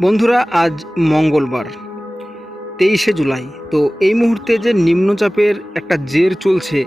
বন্ধুরা, আজ মঙ্গলবার, তেইশে জুলাই। তো এই মুহূর্তে যে নিম্নচাপের একটা জের চলছে,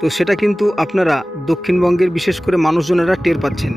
তো সেটা কিন্তু আপনারা দক্ষিণবঙ্গের বিশেষ করে মানুষজনেরা টের পাচ্ছেন।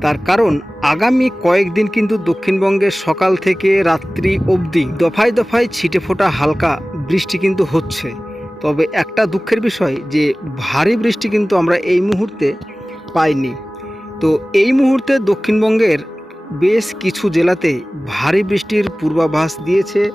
তার কারণ, আগামী কয়েকদিন কিন্তু দক্ষিণবঙ্গের সকাল থেকে রাত্রি অবধি দফায় দফায় ছিটে ফোটা হালকা বৃষ্টি কিন্তু হচ্ছে। তবে একটা দুঃখের বিষয় যে, ভারী বৃষ্টি কিন্তু আমরা এই মুহূর্তে পাইনি। তো এই মুহূর্তে দক্ষিণবঙ্গের বেশ কিছু জেলাতে ভারী বৃষ্টির পূর্বাভাস দিয়েছে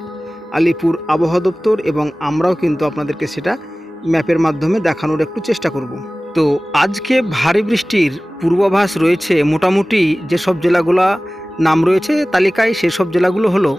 আলিপুর আবহাওয়া দপ্তর এবং আমরাও কিন্তু আপনাদেরকে সেটা ম্যাপের মাধ্যমে দেখানোর একটু চেষ্টা করব। তো আজকে ভারী বৃষ্টির পূর্বাভাস রয়েছে মোটামুটি যেসব জেলাগুলো নাম রয়েছে তালিকায় সেসব জেলাগুলো হলো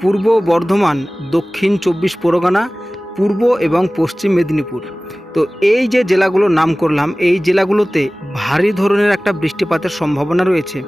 পূর্ব বর্ধমান, দক্ষিণ চব্বিশ পরগনা, পূর্ব এবং পশ্চিম মেদিনীপুর। তো এই যে জেলাগুলো নাম করলাম, এই জেলাগুলোতে ভারী ধরনের একটা বৃষ্টিপাতের সম্ভাবনা রয়েছে।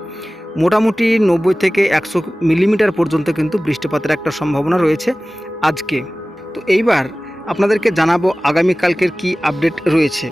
মোটামুটি নব্বই থেকে একশো মিলিমিটার পর্যন্ত কিন্তু বৃষ্টিপাতের একটা সম্ভাবনা রয়েছে আজকে। তো এইবার আপনাদেরকে জানাব আগামীকালকের কি আপডেট রয়েছে।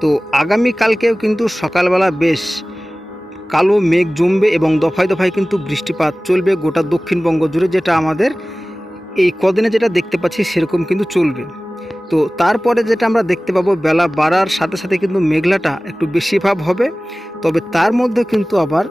তো আগামীকালকেও কিন্তু সকালবেলা বেশ কালো মেঘ জমবে এবং দফায় দফায় কিন্তু বৃষ্টিপাত চলবে গোটা দক্ষিণবঙ্গ জুড়ে, যেটা আমাদের এই কদিনে যেটা দেখতে পাচ্ছি সেরকম কিন্তু চলবে। তো তারপরে যেটা আমরা দেখতে পাবো, বেলা বাড়ার সাথে সাথে কিন্তু মেঘলাটা একটু বেশি ভাব হবে। তবে তার মধ্যে কিন্তু আবার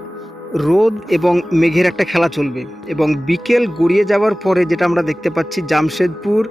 রোদ এবং মেঘের একটা খেলা চলবে এবং বিকেল গড়িয়ে যাওয়ার পরে যেটা আমরা দেখতে পাচ্ছি, জামশেদপুর,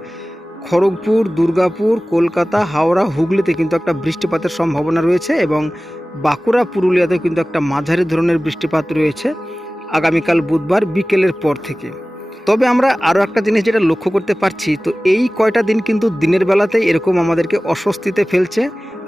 খড়গপুর, দুর্গাপুর, কলকাতা, হাওড়া, হুগলিতে কিন্তু একটা বৃষ্টিপাতের সম্ভাবনা রয়েছে এবং বাঁকুড়া, পুরুলিয়াতেও কিন্তু একটা মাঝারি ধরনের বৃষ্টিপাত রয়েছে আগামীকাল বুধবার বিকেলের পর থেকে। তবে আমরা আরও একটা জিনিস যেটা লক্ষ্য করতে পারছি, তো এই কয়টা দিন কিন্তু দিনের বেলাতেই এরকম আমাদেরকে অস্বস্তিতে ফেলছে,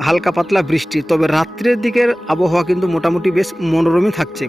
হালকা পাতলা বৃষ্টি। তবে রাত্রের দিকের আবহাওয়া কিন্তু মোটামুটি বেশ মনোরমই থাকছে।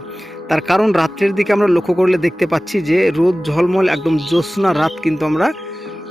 তার কারণ রাত্রের দিকে আমরা লক্ষ্য করলে দেখতে পাচ্ছি যে রোদ, ঝলমল, একদম জ্যোৎস্না রাত কিন্তু আমরা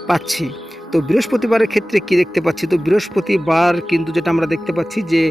পাচ্ছি। তো বৃহস্পতিবারের ক্ষেত্রে কি দেখতে পাচ্ছি? তো বৃহস্পতিবার কিন্তু যেটা আমরা দেখতে পাচ্ছি যে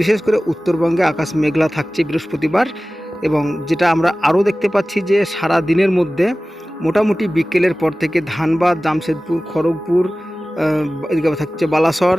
বিশেষ করে উত্তরবঙ্গে আকাশ মেঘলা থাকছে বৃহস্পতিবার। এবং যেটা আমরা আরও দেখতে পাচ্ছি যে সারা দিনের মধ্যে মোটামুটি বিকেলের পর থেকে ধানবাদ, জামশেদপুর, খড়গপুর থাকছে বালাসর,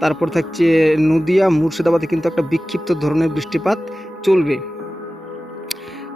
তারপর থাকছে নদিয়া, মুর্শিদাবাদে কিন্তু একটা বিক্ষিপ্ত ধরনের বৃষ্টিপাত চলবে।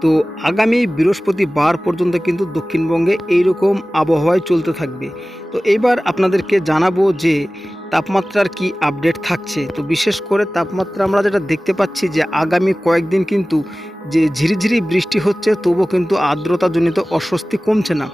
তো আগামী বৃহস্পতিবার পর্যন্ত কিন্তু দক্ষিণবঙ্গে এইরকম আবহাওয়ায় চলতে থাকবে। তো এইবার আপনাদেরকে জানাব যে তাপমাত্রার কি আপডেট থাকছে? তো বিশেষ করে তাপমাত্রা আমরা যেটা দেখতে পাচ্ছি যে আগামী কয়েকদিন কিন্তু যে ঝিরিঝিরি বৃষ্টি হচ্ছে, তবুও কিন্তু আর্দ্রতাজনিত অস্বস্তি কমছে না।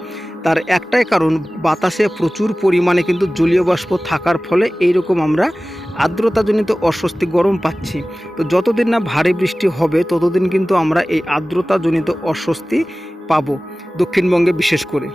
তার একটাই কারণ, বাতাসে প্রচুর পরিমাণে কিন্তু জলীয় বাষ্প থাকার ফলে এইরকম আমরা আর্দ্রতাজনিত অস্বস্তি গরম পাচ্ছি। তো যতদিন না ভারী বৃষ্টি হবে, ততদিন কিন্তু আমরা এই আর্দ্রতাজনিত অস্বস্তি পাবো, দক্ষিণবঙ্গে বিশেষ করে।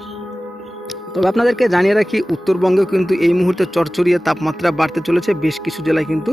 তবে আপনাদেরকে জানিয়ে রাখি, উত্তরবঙ্গেও কিন্তু এই মুহূর্তে চরচরিয়ে তাপমাত্রা বাড়তে চলেছে। বেশ কিছু জেলায় কিন্তু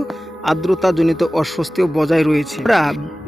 আর্দ্রতাজনিত অস্বস্তিও বজায় রয়েছে। আমরা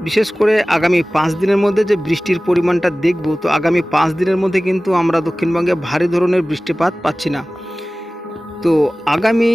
বিশেষ করে আগামী পাঁচ দিনের মধ্যে যে বৃষ্টির পরিমাণটা দেখব, তো আগামী পাঁচ দিনের মধ্যে কিন্তু আমরা দক্ষিণবঙ্গে ভারী ধরনের বৃষ্টিপাত পাচ্ছি না। তো আগামী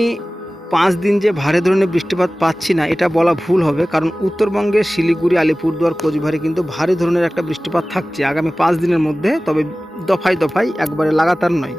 পাঁচ দিন যে ভারী ধরনের বৃষ্টিপাত পাচ্ছি না, এটা বলা ভুল হবে। কারণ উত্তরবঙ্গে শিলিগুড়ি, আলিপুরদুয়ার, কোচবিহারে কিন্তু ভারী ধরনের একটা বৃষ্টিপাত থাকছে আগামী পাঁচ দিনের মধ্যে, তবে দফায় দফায় একবারে লাগাতার নয়।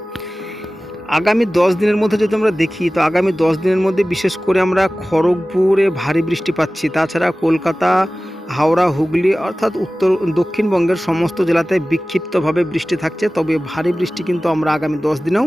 আগামী দশ দিনের মধ্যে যদি আমরা দেখি, তো আগামী দশ দিনের মধ্যে বিশেষ করে আমরা খড়গপুরে ভারী বৃষ্টি পাচ্ছি। তাছাড়া কলকাতা, হাওড়া, হুগলি অর্থাৎ উত্তর, দক্ষিণবঙ্গের সমস্ত জেলাতে বিক্ষিপ্তভাবে বৃষ্টি থাকছে। তবে ভারী বৃষ্টি কিন্তু আমরা আগামী দশ দিনেও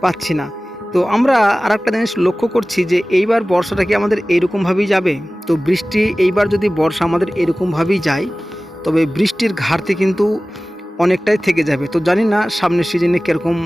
পাচ্ছি না। তো আমরা আর একটা জিনিস লক্ষ্য করছি যে, এইবার বর্ষাটা কি আমাদের এইরকমভাবেই যাবে? তো বৃষ্টি এইবার যদি বর্ষা আমাদের এরকমভাবেই যায়, তবে বৃষ্টির ঘাটতি কিন্তু অনেকটাই থেকে যাবে। তো জানি না সামনের সিজনে কীরকম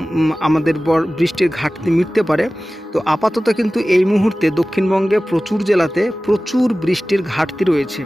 আমাদের বৃষ্টির ঘাটতি মিটতে পারে। তো আপাতত কিন্তু এই মুহূর্তে দক্ষিণবঙ্গে প্রচুর জেলাতে প্রচুর বৃষ্টির ঘাটতি রয়েছে।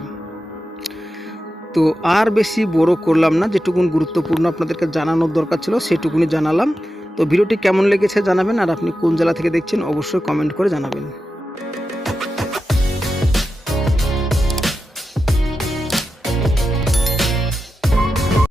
তো আর বেশি বড় করলাম না, যেটুকুন গুরুত্বপূর্ণ আপনাদেরকে জানানোর দরকার ছিল সেটুকুনি জানালাম। তো ভিডিওটি কেমন লেগেছে জানাবেন, আর আপনি কোন জেলা থেকে দেখছেন অবশ্যই কমেন্ট করে জানাবেন।